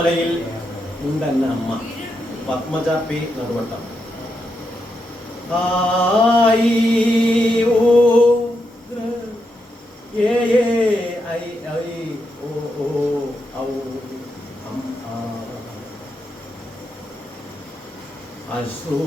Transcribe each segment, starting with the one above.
ഗാനമാലയിൽ എന്റെ അമ്മ. പത്മജ പി നടുവട്ടം. ആയി ഓ ഐ ഐ ഓ ഓ അശ്രു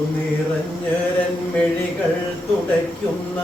മെഴികൾ തുടയ്ക്കുന്ന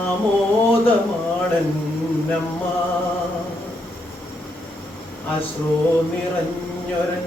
ആമോദമാടന്നമ്മ അശ്രു നിറഞ്ഞൊരൻ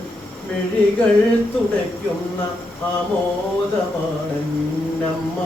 മിഴികൾ തുടയ്ക്കുന്ന ആമോദമാണെന്നമ്മ.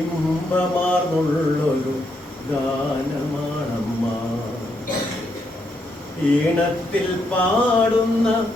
ഇമ്പമാർന്നുള്ളൊരു ഗാനമാണമ്മ. ഈണത്തിൽ പാടുന്ന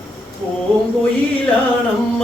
പൂങ്കുയിലാണമ്മ.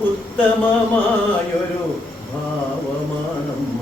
ഉത്തമമായൊരു ഭാവമാണമ്മ.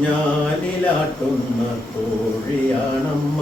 ഊഞ്ഞാലിലാട്ടുന്ന തോഴിയാണമ്മ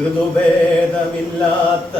ഋതുഭേദമില്ലാത്ത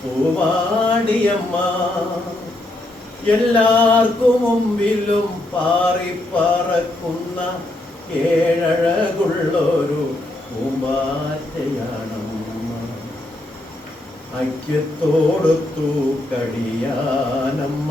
പൂവാടിയമ്മ. എല്ലാവർക്കും മുമ്പിലും പാറിപ്പറക്കുന്ന ഏഴഴകുള്ളൊരു പൂമ്പാറ്റയാണമ്മ. ഐക്യത്തോടൊത്തു കഴിയാനമ്മ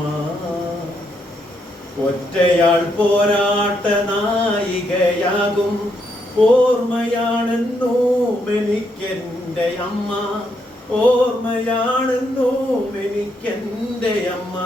ഒറ്റയാൾ പോരാട്ട നായികയാകും. ഓർമ്മയാണെന്നും എനിക്കെന്റെ അമ്മ. ഓർമ്മയാണെന്നും എനിക്കെന്റെ അമ്മ.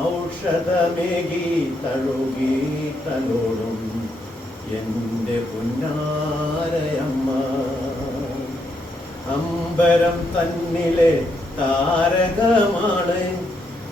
ഔഷധമേകി തഴുകി തലോടും എന്റെ പുന്നാരയമ്മ. അമ്പരം തന്നിലെ താരകമാണ്.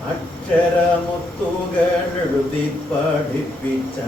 അക്ഷരമുത്തുകൾ എഴുതി പഠിപ്പിച്ച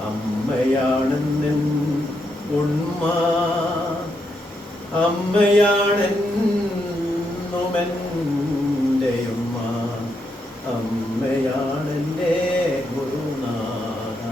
അമ്മയാണെന്നൻ ഉണ്മ. അമ്മയാണെന്നുമെന്റെ ഉമ്മ. അമ്മയാണെന്റെ ഗുരുനാഥ.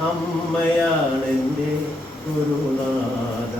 അമ്മയാണെന്റെ ഗുരുനാഥ.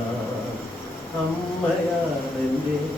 അമ്മയാണെന്റെ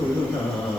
ഗുരുനാഥ.